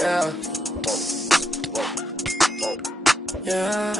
Yeah. Yeah.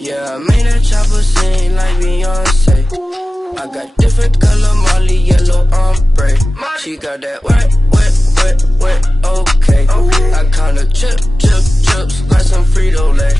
Yeah, I made a chopper sing like Beyonce. I got different color Molly, yellow ombre. She got that wet, wet, wet, wet, okay. I kinda chip, chip, chips like some Frito Lay.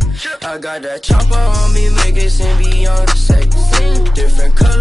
I got that chopper on me, make it sing Beyonce. Different color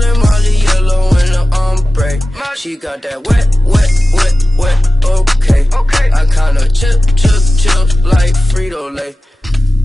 She got that wet, wet, wet, wet, okay. I kinda chip, chip, chips like Frito Lay.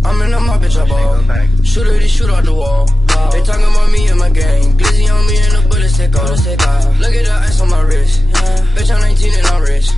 I'm in a my bitch, I ball. Shooter, they shoot out the wall. They talking about me and my gang. Glizzy on me and the bullets take off. Look at the ice on my wrist. Bitch, I'm 19 and I'm rich.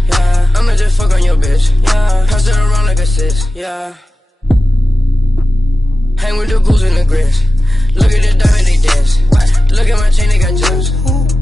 I'ma just fuck on your bitch. Pass it around like a sis. Yeah. Hang with the goose and the grits. Look at the diamond, they dance. Look at my chain, they got gems.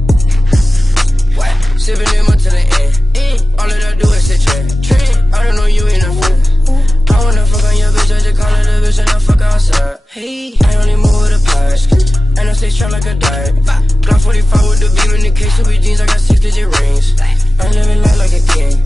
I stay like a diet. Glock 45 with the beam in the case, so jeans, I got six digit rings. I'm living life like a king.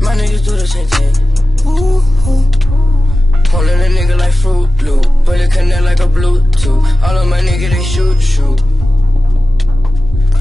My niggas do the same thing. Ooh. Holding a nigga like Fruit Blue. Bullet connect like a Bluetooth. All of my niggas, they shoot, shoot.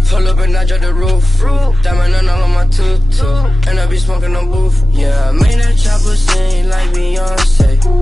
Pull up and I drop the roof. Diamond on all of my tutu. And I be smoking on booth. Yeah, I made that chopper sing like Beyonce.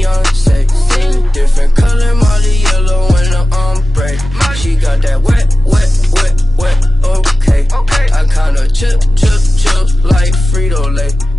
neon sexy Different color, molly yellow and the ombre. She got that wet, wet, wet, wet, okay, okay. I kinda chip, chip, chip like Frito-Lay.